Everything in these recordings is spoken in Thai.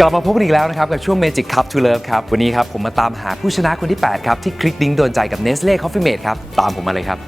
กลับมาพบกันอีกแล้วนะครับ กับช่วง Magic Cup to Love ครับ วันนี้ครับ ผมมาตามหาผู้ชนะคนที่ 8 ครับ ที่คลิกดิ้งโดนใจกับ Nestle Coffee Mate ครับ ตามผมมาเลยครับ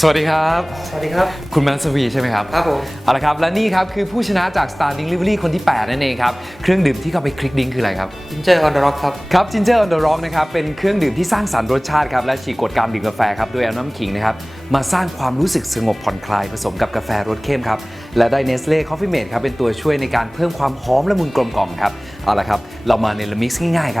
สวัสดีครับ สวัสดีครับ คุณมัสวีใช่ไหมครับครับผมเอาละครับและนี่ครับคือผู้ชนะจาก Star Delivery คนที่ 8 นั่นเองครับ เครื่องดื่มที่เข้าไปคลิกดิ้งคืออะไรครับจินเจอร์ออนเดอร์ร็อกครับ ครับ Ginger on the Rock นะครับเป็นเครื่องดื่มที่สร้างสรรค์รสชาติครับและฉีกกฎการดื่มกาแฟครับโดยเอาน้ำขิงนะครับมาสร้างความรู้สึกสงบผ่อนคลายผสมกับกาแฟรสเข้มครับและได้ Nestle Coffee Mate ครับเป็นตัวช่วยในการเพิ่มความหอมละมุนกลมกล่อมครับเอาละครับเรามาในละมิกซ์ง่ายๆค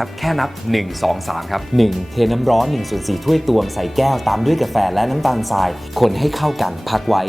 รับแค่นับ 1 2 3ครับ 1. เทน้ำร้อน1ส่วน4ถ้วยตวงใส่แก้วตามด้วยกาแฟและน้ำตาลทรายคนให้เข้ากันพักไว้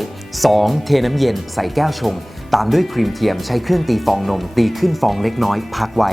2. เทน้ำเย็นใส่แก้วชง ตามด้วยครีมเทียมใช้เครื่องตีฟองนม ตีขึ้นฟองเล็กน้อยพักไว้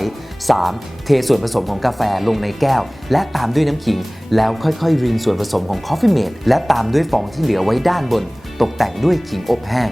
3. เทส่วนผสมของกาแฟลงในแก้ว และตามด้วยน้ำขิง แล้วค่อยๆรินส่วนผสมของ Coffee Mate และตามด้วยฟองที่เหลือไว้ด้านบน ตกแต่งด้วยขิงอบแห้ง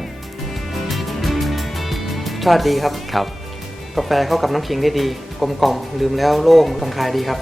ชาติดีครับ ครับ กาแฟเข้ากับน้ำขิงได้ดี กลมกล่อม ลืมแล้วโล่งผ่อนคลายดีครับ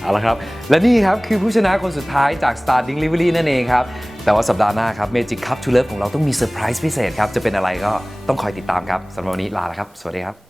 เอาละครับ และนี่ครับคือผู้ชนะคนสุดท้ายจาก Star Delivery นั่นเองครับ แต่ว่าสัปดาห์หน้าครับ Magic Cup to Love ของเราต้องมีเซอร์ไพรส์พิเศษครับ จะเป็นอะไรก็ต้องคอยติดตามครับสำหรับวันนี้ลาแล้วครับ สวัสดีครับ